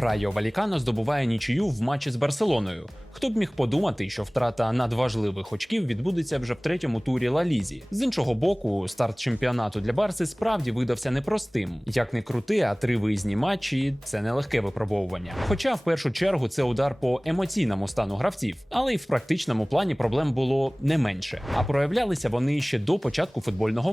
Райо Валікано здобуває нічию в матчі з Барселоною. Хто б міг подумати, що втрата надважливих очків відбудеться вже в третьому турі Ла Лізі. З іншого боку, старт чемпіонату для Барси справді видався непростим. Як не крути, а три виїзні матчі це нелегке випробовування. Хоча в першу чергу це удар по емоційному стану гравців, але й в практичному плані проблем було не менше. А проявлялися вони ще до початку футбольного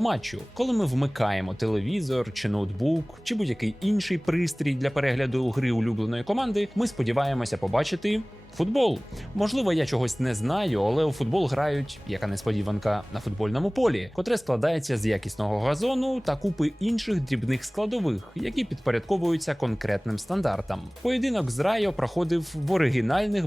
матчу, коли ми вмикаємо телевізор чи ноутбук, чи будь-який інший пристрій для перегляду гри улюбленої команди. Ми сподіваємося побачити. Футбол. Можливо, я чогось не знаю, але у футбол грають, яка несподіванка, на футбольному полі, котре складається з якісного газону та купи інших дрібних складових, які підпорядковуються конкретним стандартам. Поєдинок з Райо проходив в оригінальних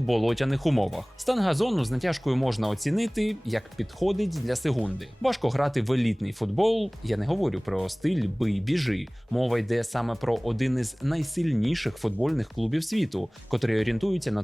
болотяних умовах. Стан газону з натяжкою можна оцінити, як підходить для сегунди. Важко грати в елітний футбол. Я не говорю про стиль бий біжи. Мова йде саме про один із найсильніших футбольних клубів світу, котрий орієнтується на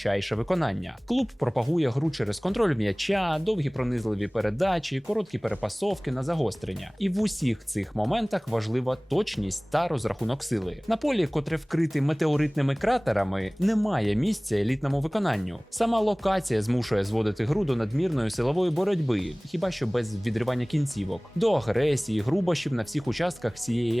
тончайше виконання. Клуб пропагує гру через контроль м'яча, довгі пронизливі передачі, короткі перепасовки на загострення. І в усіх цих моментах важлива точність та розрахунок сили. На полі, котре вкрите метеоритними кратерами, немає місця елітному виконанню. Сама локація змушує зводити гру до надмірної силової боротьби, хіба що без відривання кінцівок, до агресії, грубощів на всіх участках цієї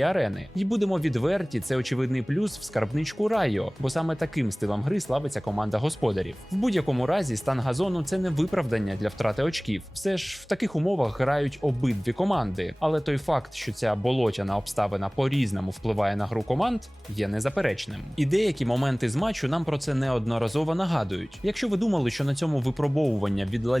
арени. І будемо відверті, це очевидний плюс в скарбничку Райо, бо саме таким стилем гри славиться команда господарів. В будь-якому разі стан газону це не виправдання для втрати очків. Все ж в таких умовах грають обидві команди, але той факт, що ця болотяна обставина по-різному впливає на гру команд, є незаперечним. І деякі моменти з матчу нам про це неодноразово нагадують. Якщо ви думали, що на цьому випробовування від Ла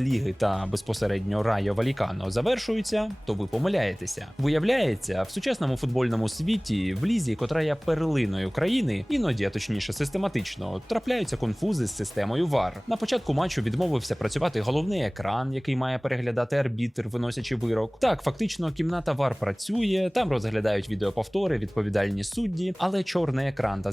Ліги та безпосередньо Райо Валікано завершуються, то ви помиляєтеся. Виявляється, в сучасному футбольному світі, в лізі, котра є перлиною країни, іноді, а точніше систематично, трапляються конфузи з системою VAR. На початку матчу відмовився працювати головний екран, який має переглядати арбітр, виносячи вирок. Так, фактично, кімната VAR працює, там розглядають відеоповтори, відповідальні судді, але чорний екран та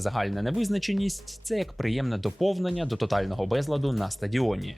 загальна невизначеність це як приємне доповнення до тотального безладу на стадіоні.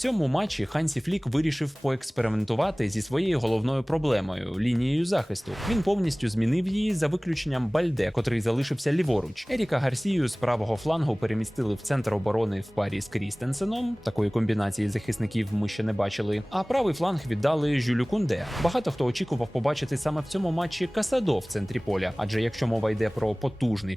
Цьому матчі Хансі Флік вирішив поекспериментувати зі своєю головною проблемою лінією захисту. Він повністю змінив її за виключенням Бальде, котрий залишився ліворуч. Еріка Гарсію з правого флангу перемістили в центр оборони в парі з Крістенсеном. Такої комбінації захисників ми ще не бачили. А правий фланг віддали Жюлю Кунде. Багато хто очікував побачити саме в цьому матчі Касадо в центрі поля. Адже якщо мова йде про потужний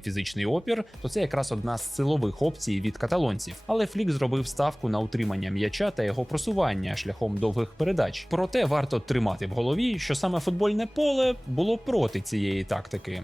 фізичний опір, то це якраз одна з силових опцій від каталонців. Але Флік зробив ставку на утримання м'яча та його просування шляхом довгих передач. Проте варто тримати в голові, що саме футбольне поле було проти цієї тактики.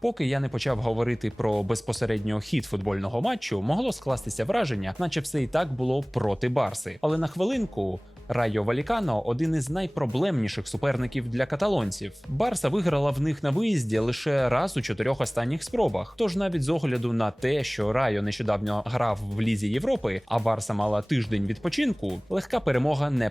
Поки я не почав говорити про безпосередньо хід футбольного матчу, могло скластися враження, наче все і так було проти Барси. Але на хвилинку. Райо Валікано один із найпроблемніших суперників для каталонців. Барса виграла в них на виїзді лише раз у чотирьох останніх спробах. Тож навіть з огляду на те, що Райо нещодавно грав в лізі Європи, а Барса мала тиждень відпочинку, легка перемога не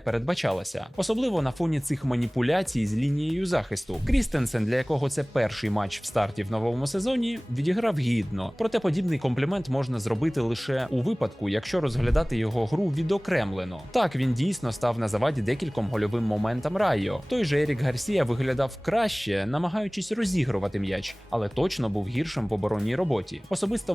передбачалася, особливо на фоні цих маніпуляцій з лінією захисту. Крістенсен, для якого це перший матч в старті в новому сезоні, відіграв гідно. Проте подібний комплімент можна зробити лише у випадку, якщо розглядати його гру відокремлено. Так він дійсно став на заваді декільком гольовим моментам Райо. Той же Ерік Гарсія виглядав краще, намагаючись розігрувати м'яч, але точно був гіршим в оборонній роботі. Особисто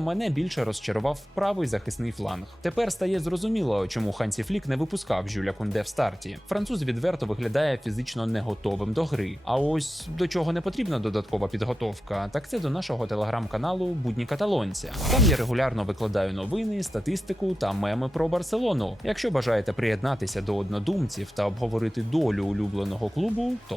мене більше розчарував правий захисний фланг. Тепер стає зрозуміло, чому Хансі Флік не випускав Жюля Кунде в старті. Француз відверто виглядає фізично не готовим до гри. А ось до чого не потрібна додаткова підготовка, так це до нашого телеграм-каналу Будні каталонця. Там я регулярно викладаю новини, статистику та меми про Барселону. Якщо бажаєте приєднатися до однодумців та обговорити долю улюбленого клубу, то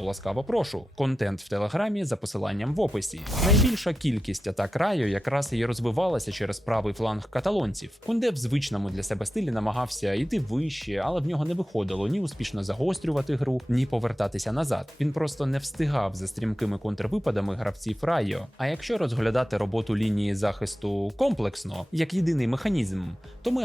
ласкаво прошу. Контент в телеграмі за посиланням в описі. Найбільша кількість атак раю якраз і розвивалася через правий фланг каталонців. Кунде в звичному для себе стилі намагався йти вище, але в нього не виходило ні успішно загострювати гру, ні повертатися назад. Він просто не встигав за стрімкими контрвипадами гравців Райо. А якщо розглядати роботу лінії захисту комплексно, як єдиний механізм, то ми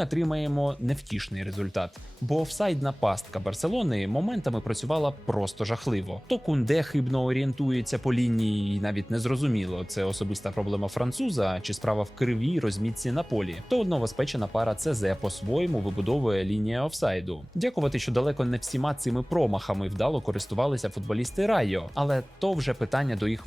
отримаємо невтішний результат, бо офсайдна пастка шістка Барселони моментами працювала просто жахливо. То Кунде хибно орієнтується по лінії, і навіть не зрозуміло, це особиста проблема француза чи справа в кривій розмітці на полі. То новоспечена пара ЦЗ по-своєму вибудовує лінія офсайду. Дякувати, що далеко не всіма цими промахами вдало користувалися футболісти Райо, але то вже питання до їх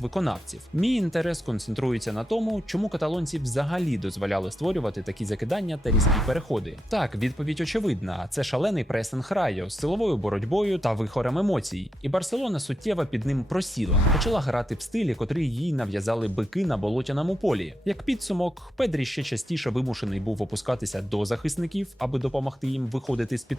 виконавців. Мій інтерес концентрується на тому, чому каталонці взагалі дозволяли створювати такі закидання та різкі переходи. Так, відповідь очевидна: це шалений пресинг Райо силовою боротьбою та вихорем емоцій. І Барселона суттєво під ним просіла, почала грати в стилі, котрий їй нав'язали бики на болотяному полі. Як підсумок, Педрі ще частіше вимушений був опускатися до захисників, аби допомогти їм виходити з під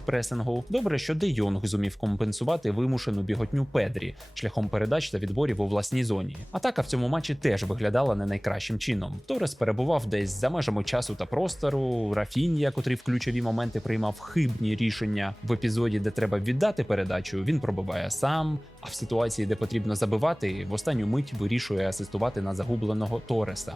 пресингу. Добре, що Де Йонг зумів компенсувати вимушену біготню Педрі шляхом передач та відборів у власній зоні. Атака в цьому матчі теж виглядала не найкращим чином. Торес перебував десь за межами часу та простору. Рафінія, котрий в ключові моменти приймав хибні рішення в епізоді, де треба віддати передачу, він пробиває сам. В ситуації, де потрібно забивати, в останню мить вирішує асистувати на загубленого Тореса.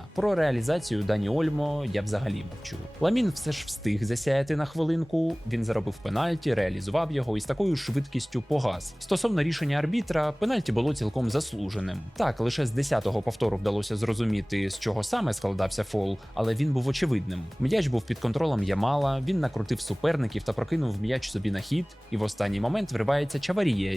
Про реалізацію Дані Ольмо я взагалі мовчу. Ламін все ж встиг засяяти на хвилинку. Він заробив пенальті, реалізував його і з такою швидкістю погас. Стосовно рішення арбітра, пенальті було цілком заслуженим. Так, лише з 10-го повтору вдалося зрозуміти, з чого саме складався фол, але він був очевидним. М'яч був під контролем Ямала. Він накрутив суперників та прокинув м'яч собі на хід. І в останній момент вривається Чаваріє,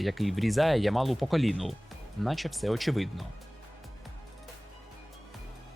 який врізає Ямалу по коліну. Наче все очевидно.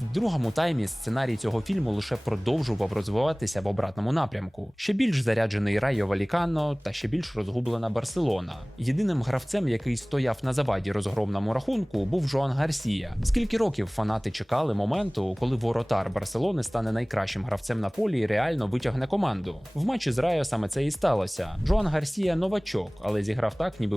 В другому таймі сценарій цього фільму лише продовжував розвиватися в обратному напрямку. Ще більш заряджений Райо Валікано та ще більш розгублена Барселона. Єдиним гравцем, який стояв на заваді розгромному рахунку, був Жоан Гарсія. Скільки років фанати чекали моменту, коли воротар Барселони стане найкращим гравцем на полі і реально витягне команду. В матчі з Райо саме це і сталося. Жоан Гарсія новачок, але зіграв так, ніби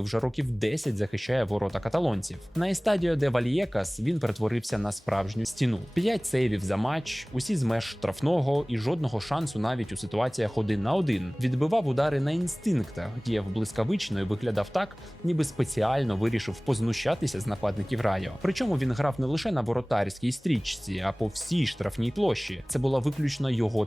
вже років 10 захищає ворота каталонців. На естадіо де Вальєкас він перетворився на справжню стіну. 5 сейвів за матч, усі з меж штрафного і жодного шансу навіть у ситуаціях один на один. Відбивав удари на інстинктах, діяв блискавично і виглядав так, ніби спеціально вирішив познущатися з нападників Райо. Причому він грав не лише на воротарській стрічці, а по всій штрафній площі. Це була виключно його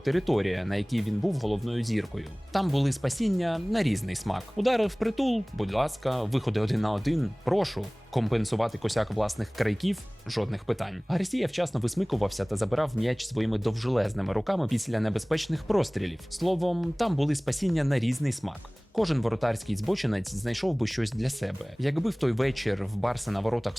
територія, на якій він був головною зіркою. Там були спасіння на різний смак. Удари в притул, будь ласка, виходи один на один. Прошу. Компенсувати косяк власних крайків жодних питань. Гарсія вчасно висмикувався та забирав м'яч своїми довжелезними руками після небезпечних прострілів. Словом, там були спасіння на різний смак. Кожен воротарський збочинець знайшов би щось для себе. Якби в той вечір в Барса на воротах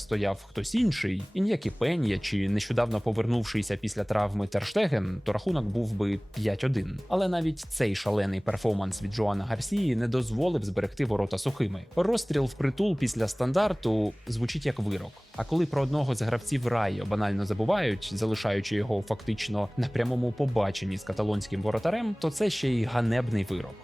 стояв хтось інший, Ін'які Пенія чи нещодавно повернувшийся після травми Терштеген, то рахунок був би 5-1. Але навіть цей шалений перформанс від Жоана Гарсії не дозволив зберегти ворота сухими. Розстріл в притул після стандарту звучить як вирок. А коли про одного з гравців Райо банально забувають, залишаючи його фактично на прямому побаченні з каталонським воротарем, то це ще й ганебний вирок.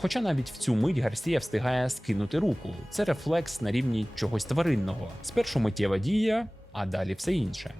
Хоча навіть в цю мить Гарсія встигає скинути руку. Це рефлекс на рівні чогось тваринного. Спершу миттєва дія, а далі все інше.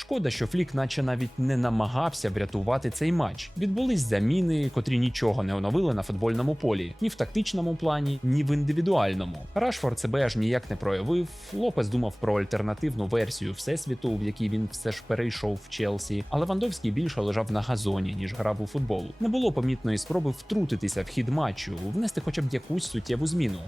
Шкода, що Флік, наче навіть не намагався врятувати цей матч. Відбулись заміни, котрі нічого не оновили на футбольному полі, ні в тактичному плані, ні в індивідуальному. Рашфорд себе аж ніяк не проявив. Лопес думав про альтернативну версію всесвіту, в якій він все ж перейшов в Челсі. А Левандовський більше лежав на газоні, ніж грав у футбол. Не було помітної спроби втрутитися в хід матчу, внести хоча б якусь суттєву зміну.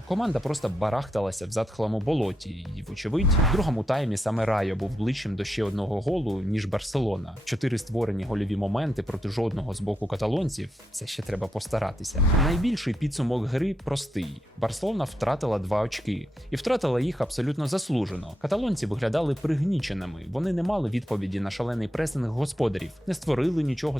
Команда просто барахталася в затхлому болоті, і, вочевидь, в другому таймі саме Райо був ближчим до ще одного голу, ніж Барселона. Чотири створені гольові моменти проти жодного з боку каталонців. Це ще треба постаратися. Найбільший підсумок гри простий: Барселона втратила два очки, і втратила їх абсолютно заслужено. Каталонці виглядали пригніченими. Вони не мали відповіді на шалений пресинг господарів, не створили нічого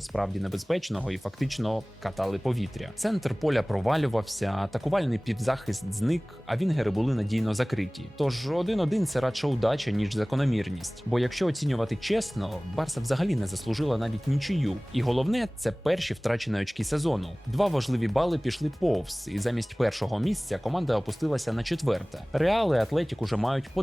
справді небезпечного і фактично катали повітря. Центр поля провалювався, атакувальний півзахист зник, а вінгери були надійно закриті. Тож 1-1 це радше удача ніж закономірність. Бо якщо оцінювати чесно, Барса взагалі не заслужила навіть нічию. І головне, це перші втрачені очки сезону. Два важливі бали пішли повз, і замість першого місця команда опустилася на четверте. Реал і Атлетік уже мають по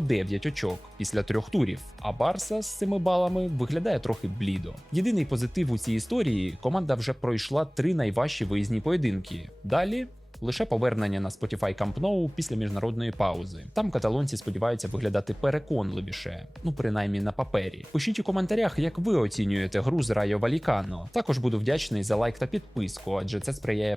9 очок після трьох турів. А Барса з цими балами виглядає трохи блідо. Єдиний позитив у цій історії команда вже пройшла три найважчі виїзні поєдинки. Далі лише повернення на Spotify Camp Nou після міжнародної паузи. Там каталонці сподіваються виглядати переконливіше, ну принаймні на папері. Пишіть у коментарях, як ви оцінюєте гру з Райо Валікано. Також буду вдячний за лайк та підписку, адже це сприяє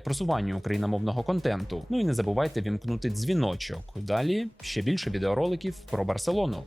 просуванню україномовного контенту. Ну і не забувайте вімкнути дзвіночок. Далі ще більше відеороликів про Барселону.